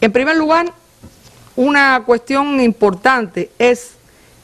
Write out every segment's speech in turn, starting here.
En primer lugar, una cuestión importante es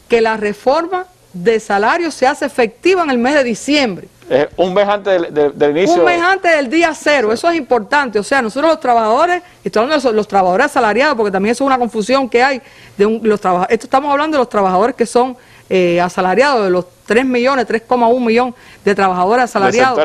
que la reforma de salario se hace efectiva en el mes de diciembre. un mes antes del, inicio. Un mes antes del día cero, eso es importante. O sea, nosotros los trabajadores, estoy hablando de los, trabajadores asalariados, porque también eso es una confusión que hay de los trabajadores. Esto estamos hablando de los trabajadores que son eh, asalariados, de los 3 millones, 3,1 millones de trabajadores asalariados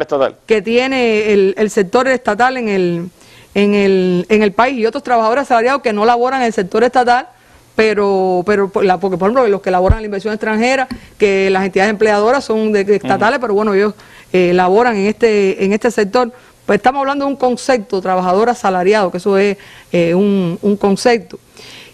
que tiene el, sector estatal en el, en, el, en el país. Y otros trabajadores asalariados que no laboran en el sector estatal pero, pero porque por ejemplo los que laboran en la inversión extranjera, que las entidades empleadoras son de, estatales, pero bueno, ellos eh, laboran en este, en este sector, pues estamos hablando de un concepto, trabajador asalariado, que eso es eh, un, un concepto.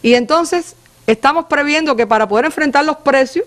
Y entonces estamos previendo que para poder enfrentar los precios,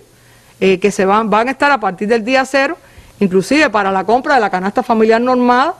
eh, que se van, van a estar a partir del día cero, inclusive para la compra de la canasta familiar normada,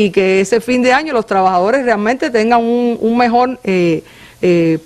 y que ese fin de año los trabajadores realmente tengan un, mejor... Eh,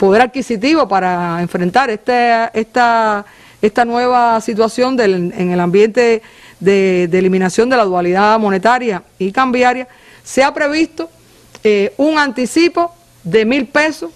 poder adquisitivo para enfrentar este, esta, esta nueva situación en el ambiente de, eliminación de la dualidad monetaria y cambiaria, se ha previsto eh, un anticipo de mil pesos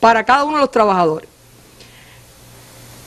para cada uno de los trabajadores.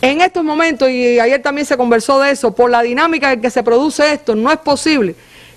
En estos momentos, y ayer también se conversó de eso, por la dinámica en que se produce esto, no es posible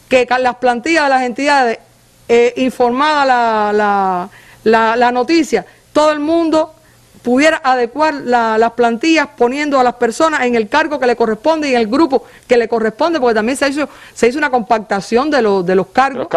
que las plantillas de las entidades, eh, informada la, la, la noticia, todo el mundo pudiera adecuar las plantillas poniendo a las personas en el cargo que le corresponde y en el grupo que le corresponde, porque también se hizo, se hizo una compactación de, de los, cargos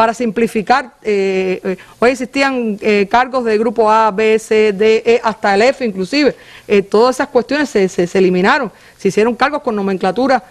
para simplificar. Eh, eh, hoy existían eh, cargos de grupo A, B, C, D, E, hasta el F inclusive. todas esas cuestiones se, se, eliminaron, se hicieron cargos con nomenclatura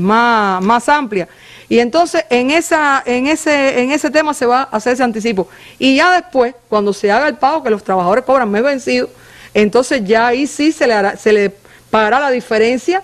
más, más amplia. Y entonces en, esa, en, ese, en ese tema se va a hacer ese anticipo. Y ya después, cuando se haga el pago que los trabajadores cobran mes vencido, entonces ya ahí sí se le, hará, se le pagará la diferencia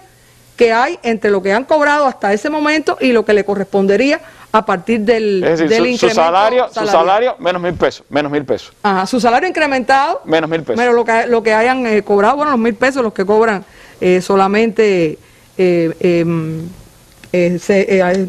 que hay entre lo que han cobrado hasta ese momento y lo que le correspondería a partir del, del su, salario, su salario menos mil pesos, menos mil pesos. Ajá, su salario incrementado menos mil pesos. Pero lo que, lo que hayan eh, cobrado, bueno, los mil pesos los que cobran eh, solamente eh, em,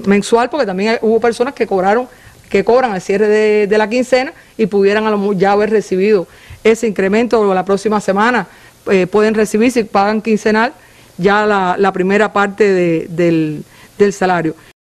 mensual, porque también hubo personas que cobraron, que cobran al cierre de, la quincena y pudieran a lo, ya haber recibido ese incremento la próxima semana, pueden recibir, si pagan quincenal, ya la, primera parte del, del salario.